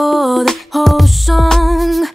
for the whole song.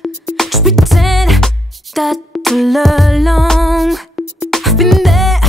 Just pretend that all along I've been there,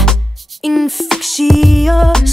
infectious.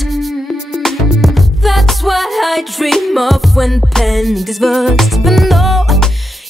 That's what I dream of when penning this verse. Even though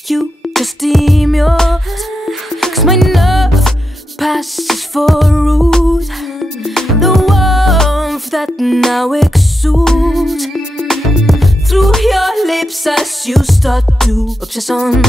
you just demure, cause my nerve passes for rude. The warmth that now exudes through your lips as you start to obsess on.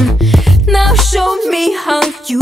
Now show me how you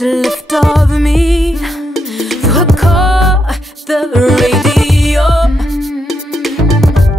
what's left of me. Through a the radio.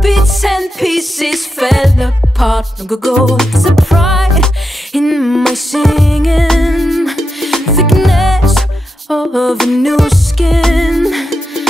Bits and pieces fell apart long ago. There's a pride in my singing, thickness of a new skin.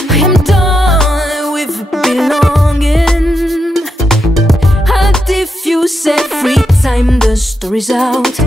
I am done with belonging. I diffuse every time the story's out,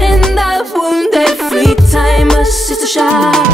and I wound every time a sister shouts.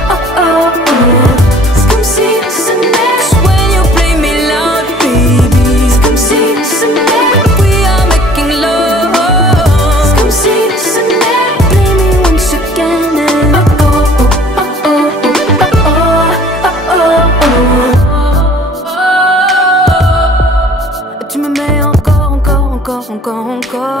Encore, encore, encore.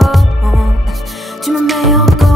Tu me mets encore.